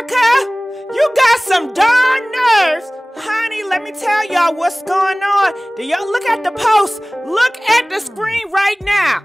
Erica, you got some darn nerves. Honey, let me tell y'all what's going on. Do y'all look at the post? Look at the screen right now.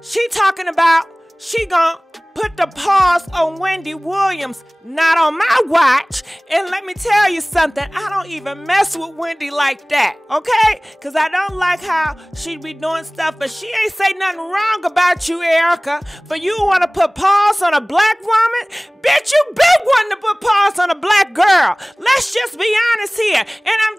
She talking about she gonna put the paws on Wendy Williams, not on my watch. And let me tell you something, I don't even mess with Wendy like that, okay? Because I don't like how she be doing stuff, but she ain't say nothing wrong about you, Erica. For you want to put paws on a black woman? Bitch, you big one to put paws on a black girl. Let's just be honest here. And I'm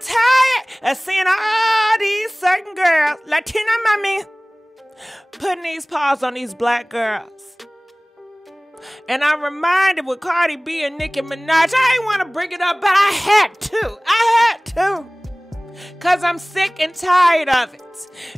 tired of seeing all these certain girls, Latina mommy, putting these paws on these black girls. And I'm reminded with Cardi B and Nicki Minaj, I didn't want to bring it up, but I had to. I had to. Because I'm sick and tired of it.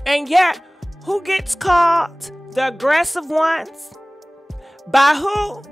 And yet, who gets called the aggressive ones? By who?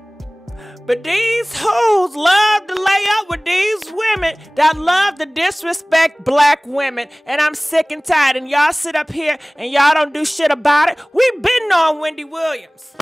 But these hoes love to lay up with these women that love to disrespect black women. And I'm sick and tired. And y'all sit up here and y'all don't do shit about it. We've been on Wendy Williams.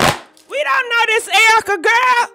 We don't know this Erica girl.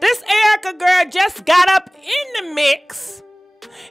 This Erica girl just got up in the mix.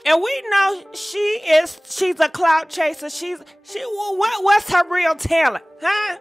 And we know she is she's a clout chaser. She's she what what's her real talent? Huh?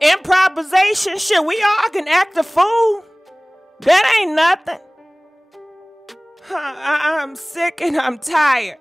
Improvisation. Shit, we all can act a fool. That ain't nothing. I, I'm sick and I'm tired.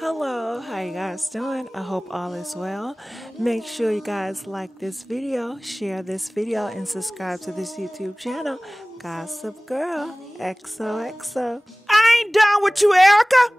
Hello, how you guys doing? I hope all is well. Make sure you guys like this video, share this video, and subscribe to this YouTube channel, Gossip Girl XOXO. I ain't done with you, Erica.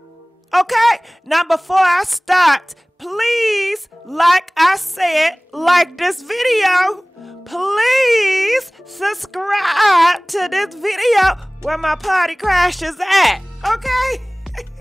Okay? Now, before I start, please, like I said, like this video. Please subscribe to this video where my party crashes at. Okay?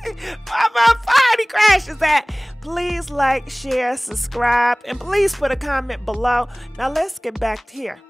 My party crashes at. Please like, share, subscribe, and please put a comment below. Now let's get back here.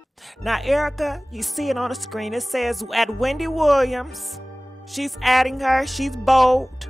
Now, Erica, you see it on the screen. It says at Wendy Williams. She's adding her. She's bold.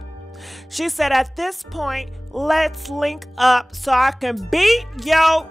She said, at this point, let's link up so I can beat yo.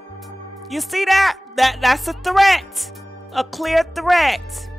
You see that? That that's a threat. A clear threat.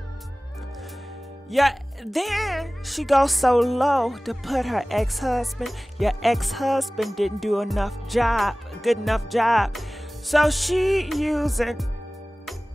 Yeah, then she goes so low to put her ex-husband. Your ex-husband didn't do enough job, good enough job. So she using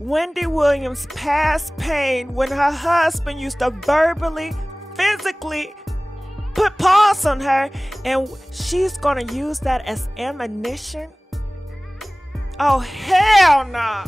Wendy Williams' past pain when her husband used to verbally, physically put paws on her, and she's gonna use that as ammunition. Oh hell no!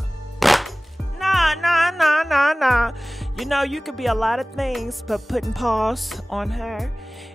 Nah, nah, nah, nah, nah. You know, you could be a lot of things, but putting paws on her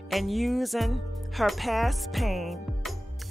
and using her past pain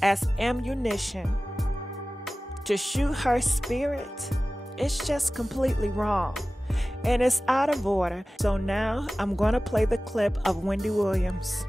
as ammunition to shoot her spirit, it's just completely wrong. And it's out of order. So now I'm going to play the clip of Wendy Williams.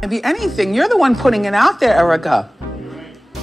Can be anything. You're the one putting it out there, Erica.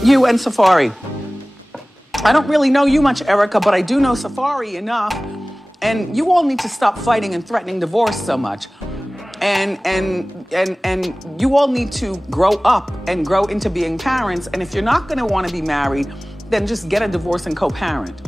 You and Safaree. I don't really know you much, Erica, but I do know Safaree enough and you all need to stop fighting and threatening divorce so much. And and and and you all need to grow up and grow into being parents. And if you're not gonna want to be married, then just get a divorce and co-parent.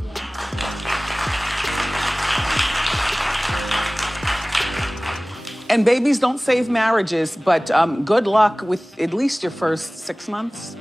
And babies don't save marriages, but um, good luck with at least your first six months.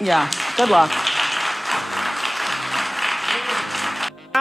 Yeah, good luck.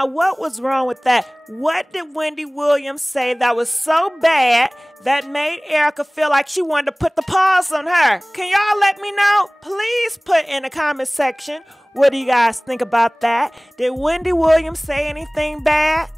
Now, what was wrong with that? What did Wendy Williams say that was so bad that made Erica feel like she wanted to put the paws on her? Can y'all let me know? Please put in the comment section. What do you guys think about that? Did Wendy Williams say anything bad?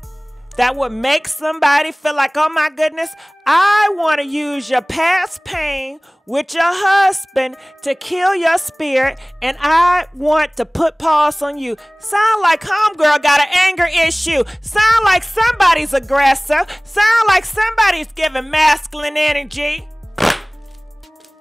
That would make somebody feel like, oh my goodness, I want to use your past pain with your husband to kill your spirit, and I want to put paws on you. Sound like homegirl got an anger issue. Sound like somebody's aggressive. Sound like somebody's giving masculine energy.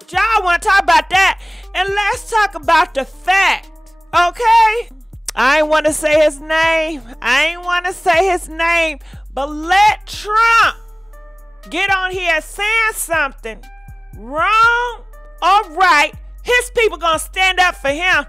Y'all want to talk about that? And let's talk about the fact, okay? I ain't want to say his name. I ain't want to say his name. But let Trump get on here saying something wrong or right. His people gonna stand up for him.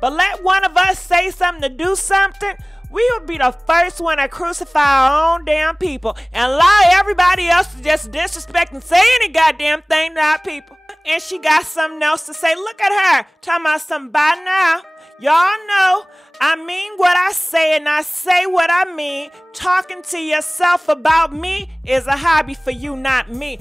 But let one of us say something to do something. we would be the first one to crucify our own damn people and allow everybody else to just disrespect and say any goddamn thing to our people. And she got something else to say. Look at her talking about by now. Y'all know I mean what I say and I say what I mean. Talking to yourself about me is a hobby for you, not me.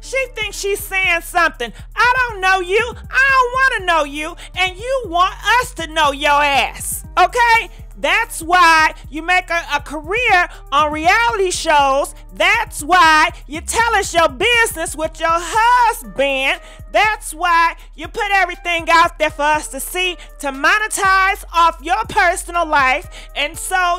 She thinks she's saying something. I don't know you. I don't want to know you. And you want us to know your ass. Okay? That's why you make a, a, career on reality shows. That's why you tell us your business with your husband. That's why you put everything out there for us to see to monetize off your personal life. And so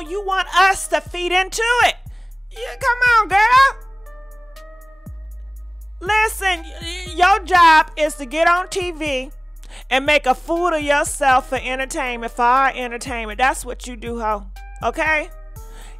you want us to feed into it. Yeah, come on, girl. Listen, your job is to get on TV and make a fool of yourself for entertainment, for our entertainment. That's what you do, ho. Okay?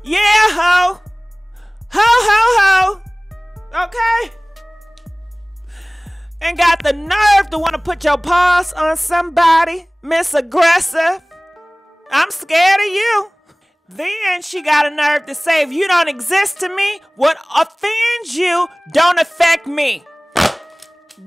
Yeah, ho. Ho, ho, ho. Okay? And got the nerve to want to put your paws on somebody, Miss Aggressive. I'm scared of you. Then she got a nerve to say, if you don't exist to me, what offends you don't affect me.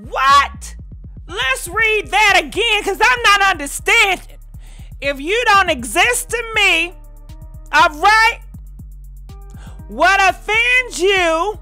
What? Let's read that again because I'm not understanding. If you don't exist to me, all right, what offends you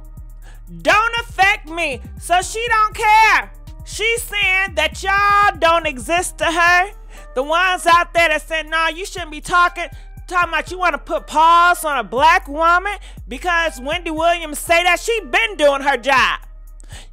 don't affect me. So she don't care. She's saying that y'all don't exist to her. The ones out there that said, no, nah, you shouldn't be talking, talking about you want to put paws on a black woman because Wendy Williams say that she been doing her job.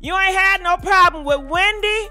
You ain't had no problem with Wendy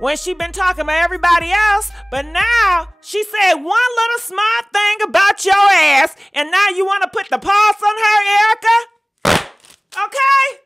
when she been talking about everybody else, but now she said one little smart thing about your ass, and now you want to put the paws on her, Erica? Okay?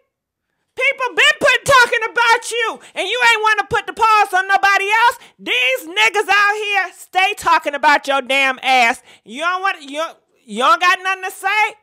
People been put talking about you, and you ain't want to put the paws on nobody else. These niggas out here stay talking about your damn ass. You don't want you you don't got nothing to say.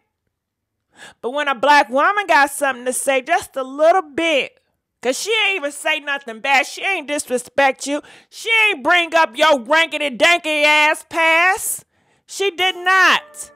But when a black woman got something to say, just a little bit, Cause she ain't even say nothing bad. She ain't disrespect you. She ain't bring up your rankety danky ass pass. She did not.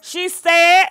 She said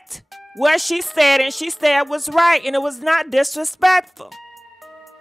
what she said, and she said was right, and it was not disrespectful.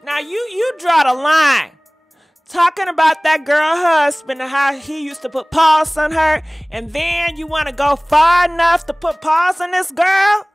Now you you draw the line. Talking about that girl husband and how he used to put paws on her, and then you want to go far enough to put paws on this girl?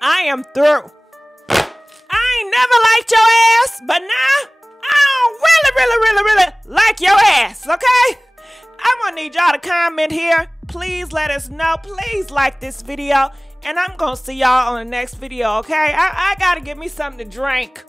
I am through. Ain't never liked your ass, but now I don't really, really, really, really like your ass, okay? I'm gonna need y'all to comment here. Please let us know. Please like this video. And I'm gonna see y'all on the next video, okay? I, I gotta give me something to drink.